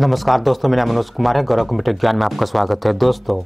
नमस्कार दोस्तों, मेरा मनोज कुमार है, गौरव कंप्यूटर ज्ञान में आपका स्वागत है। दोस्तों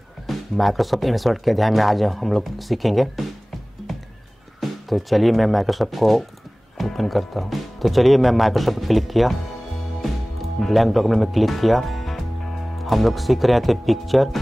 माइक्रोसॉफ्ट एम के अध्याय में आज हम लोग सीखेंगे। तो चलिए मैं माइक्रोसॉफ्ट को ओपन करता हूँ। तो चलिए मैं माइक्रोसॉफ्ट क्लिक किया। ब्लैंक डॉक्यूमेंट में क्लिक किया। हम लोग सीख रहे थे पिक्चर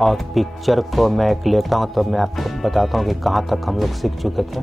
और पिक्चर को मैं एक लेता हूँ तो मैं आपको बताता हूँ कि कहाँ तक हम लोग सीख चुके थे।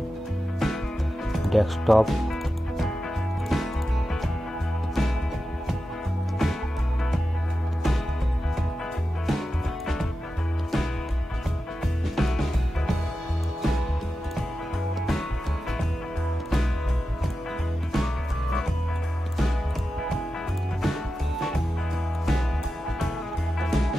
डेस्कटॉप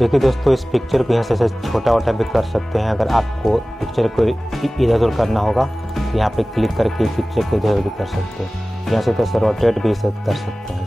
देखिए दोस्तों, इस पिक्चर को यहाँ से छोटा वोटा भी कर सकते हैं। अगर आपको पिक्चर को इधर उधर करना होगा तो यहाँ पे क्लिक करके पिक्चर को इधर भी कर सकते हैं। यहाँ से तो सर रोटेट भी इसे कर सकते हैं,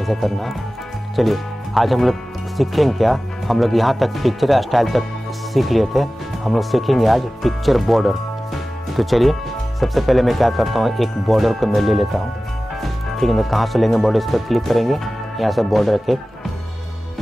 ऐसा करना। चलिए, आज हम लोग सीखेंगे क्या? हम लोग यहाँ तक पिक्चर स्टाइल तक सीख लिए थे। हम लोग सीखेंगे आज पिक्चर बॉर्डर तो चलिए, सबसे पहले मैं क्या करता हूँ, एक बॉर्डर को मैं ले लेता हूँ। ठीक है, मैं कहाँ से लेंगे बॉर्डर इस पर क्लिक करेंगे। यहाँ से बॉर्डर के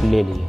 ले लिए।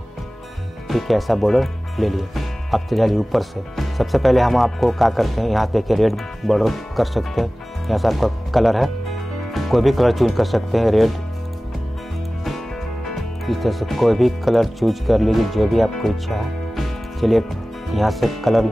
ठीक है, ऐसा बॉर्डर ले लिए। अब तो जाइए ऊपर से। सबसे पहले हम आपको क्या करते हैं, यहाँ देखिए रेड बॉर्डर कर सकते हैं। यहाँ से आपका कलर है। कोई भी कलर चूज़ कर सकते हैं रेड इस तरह से कोई भी कलर चूज़ कर लीजिए, जो भी आपको इच्छा है। चलिए, यहाँ से कलर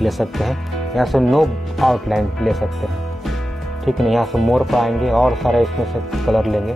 ले सकते हैं। यहाँ से नो आउटलाइन ले सकते हैं। ठीक है यहाँ से मोर पर आएँगे और सारे इसमें से कलर लेंगे।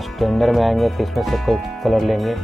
स्टैंडर्ड में आएँगे तो इसमें से कोई कलर लेंगे।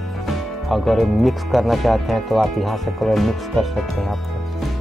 अगर मिक्स करना चाहते हैं तो आप यहाँ से कलर मिक्स कर सकते हैं आप।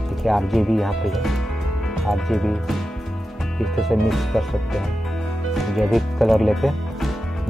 देखिए आर जी बी यहाँ पे है। आर जी बी इस तरह से मिक्स कर सकते हैं। जो भी कलर लेके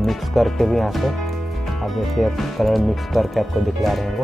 मिक्स करके भी यहाँ से आप जैसे कलर मिक्स करके आपको दिखला रहे हैं वो।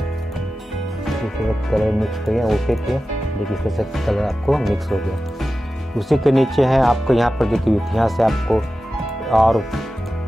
इस तरह कलर मिक्स करिए ओके किए। देखिए, इस तरह से कलर आपको मिक्स हो गया। उसी के नीचे है आपको यहाँ पर देखिए यहाँ से आपको और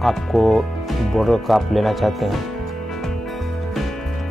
आपको बॉर्डर का आप लेना चाहते हैं।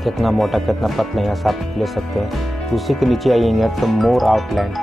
कितना मोटा कितना पतला यहाँ से आप ले सकते हैं। उसी के नीचे आइएँगे तो मोर आउटलाइन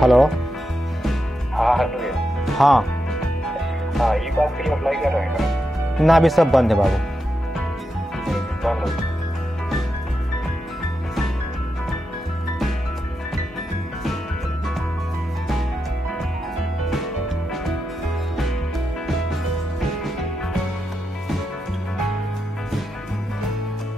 हेलो हाँ हेलो हाँ। हाँ ये बात के लिए अप्लाई कर रहे हैं ना अभी सब बंद है बाबू।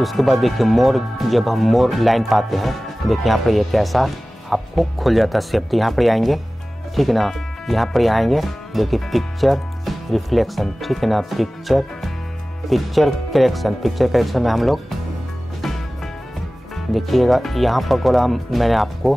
उसके बाद देखिए, मोर, जब हम मोर लाइन पाते हैं, देखिए यहाँ पर ये कैसा आपको खुल जाता है सेप तो यहाँ पर आएँगे, ठीक है ना? यहाँ पर आएँगे, देखिए पिक्चर रिफ्लेक्शन ठीक है ना? Picture picture correction picture correction में हम लोग देखिएगा, यहाँ पर बोला हम, मैंने आपको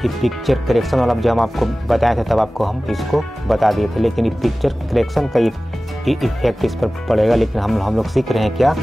कि पिक्चर करेक्शन वाला जब हम आपको बताए थे, तब आपको हम इसको बता दिए थे, लेकिन ये पिक्चर करेक्शन का इफ़ेक्ट इस पर पड़ेगा, लेकिन हम हम लोग सीख रहे हैं क्या?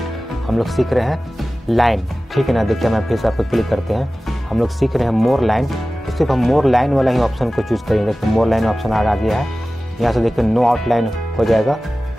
हम लोग सीख रहे हैं लाइन। ठीक है ना? देखिए मैं फिर से आपको क्लिक करते हैं। हम लोग सीख रहे हैं मोर लाइन। तो सिर्फ़ हम मोर लाइन वाला ही ऑप्शन को चूज़ करेंगे। देखिए, मोर लाइन ऑप्शन आ गया है। यहाँ से देखिए नो आउटलाइन हो जाएगा।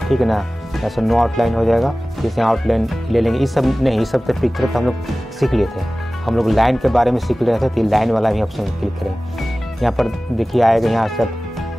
ठीक है ना? यहाँ से नो आउटलाइन हो जाएगा। जैसे आउटलाइन ले लेंगे। ये सब नहीं ये सब तो पिक्चर तो हम लोग सीख लिए थे। हम लोग लाइन के बारे में सीख रहे थे तो लाइन वाला भी ऑप्शन क्लिक करें। यहाँ पर देखिए, आएगा यहाँ से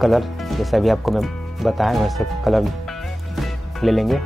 कलर जैसे अभी आपको मैं बताएँ वैसे कलर ले लेंगे।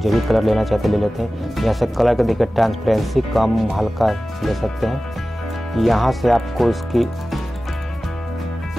जो भी कलर लेना चाहते ले लेते हैं। यहाँ से कलर का देखिए ट्रांसपेरेंसी कम हल्का ले सकते हैं। यहाँ से आपको इसकी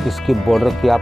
इसकी बॉर्डर की आप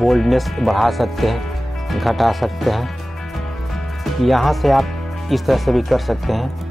बोल्डनेस बढ़ा सकते हैं घटा सकते हैं। यहाँ से आप इस तरह से भी कर सकते हैं।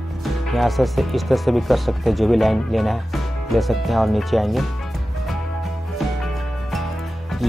यहाँ से, से इस तरह से भी कर सकते हैं जो भी लाइन लेना है ले सकते हैं और नीचे आएँगे।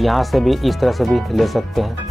यहाँ से भी इस तरह से भी ले सकते हैं।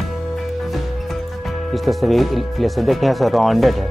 इस तरह से भी ले सकते देखिए यहाँ से राउंडेड है।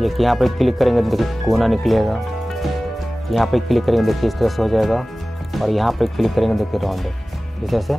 देखिए, यहाँ पर क्लिक करेंगे तो देखिए कोना निकलेगा। यहाँ पर क्लिक करेंगे देखिए इस तरह से हो जाएगा। और यहाँ पर क्लिक करेंगे देखिए राउंडेड इस तरह से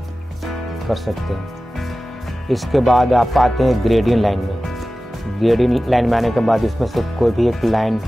कर सकते हैं। इसके बाद आप आते हैं ग्रेडियन लाइन में। ग्रेडियन लाइन में आने के बाद इसमें से कोई भी एक लाइन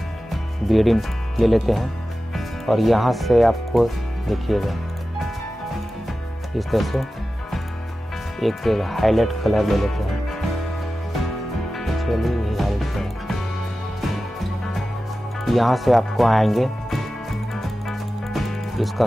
ग्रेडियन ले लेते हैं। और यहाँ से आपको देखिएगा। इस तरह से एक हाईलाइट कलर ले लेते हैं। चलिए करें यहाँ से आपको आएँगे। इसका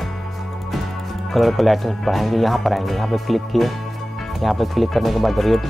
कलर को लाइटिंग बढ़ाएँगे। यहाँ पर आएँगे। यहाँ पर क्लिक किए। यहाँ पर क्लिक करने के बाद रेड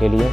के लिए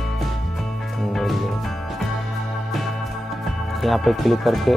यहाँ पे क्लिक करके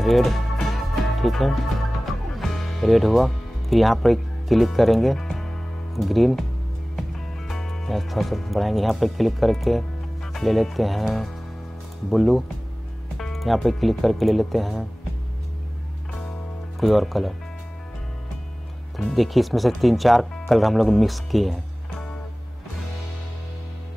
रेड ठीक है? रेड हुआ। फिर यहाँ पर क्लिक करेंगे ग्रीन थोड़ा सा बढ़ाएँगे यहाँ पे क्लिक करके ले लेते हैं ब्लू यहाँ पे क्लिक करके ले लेते हैं कोई और कलर। तो देखिए, इसमें से तीन चार कलर हम लोग मिक्स किए हैं।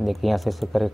देखिए, यहाँ से ऐसे कर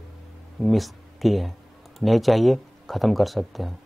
मिक्स किए हैं। नहीं चाहिए, ख़त्म कर सकते हैं।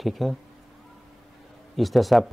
ठीक है? इस तरह से आप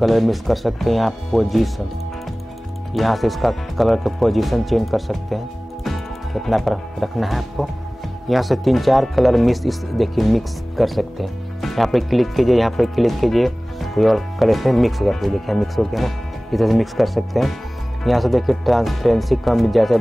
कलर मिक्स कर सकते हैं यहाँ पोजीशन यहाँ से इसका कलर का पोजीशन चेंज कर सकते हैं। कितना पर रखना है आपको? यहाँ से तीन चार कलर मिक्स इस देखिए मिक्स कर सकते हैं। यहाँ पर क्लिक कीजिए, यहाँ पर क्लिक कीजिए, कोई और कलर से मिक्स करके देखिए मिक्स हो गया ना? इस तरह से मिक्स कर सकते हैं। यहाँ से देखिए ट्रांसपेरेंसी कम जैसे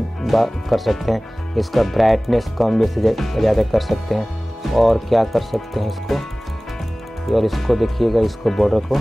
कर सकते हैं। इसका ब्राइटनेस कम बेसी ज़्यादा कर सकते हैं। और क्या कर सकते हैं इसको? और इसको देखिएगा, इसको बॉर्डर को।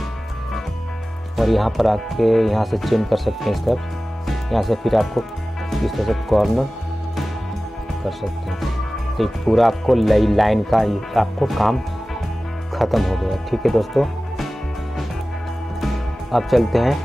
और यहाँ पर आके यहाँ से चेंज कर सकते हैं तरफ़ यहाँ से फिर आपको इस तरह से कॉर्नर कर सकते हैं। तो पूरा आपको लाइन का आपको काम ख़त्म हो गया। ठीक है दोस्तों? अब चलते हैं।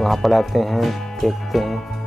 वहाँ पर आते हैं, देखते हैं।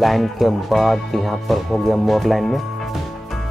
लाइन के बाद यहाँ पर हो गया मोर लाइन में।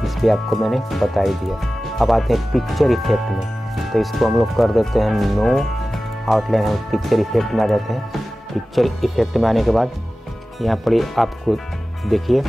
इस पर आपको मैंने बता ही दिया। अब आते हैं पिक्चर इफ़ेक्ट में। तो इसको हम लोग कर देते हैं नो आउटलाइन हम पिक्चर इफ़ेक्ट में आ जाते हैं। पिक्चर इफ़ेक्ट में आने के बाद यहाँ पर आपको देखिए।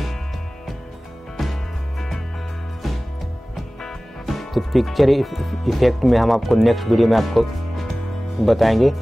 तो पिक्चर इफ़ेक्ट में हम आपको नेक्स्ट वीडियो में आपको बताएँगे।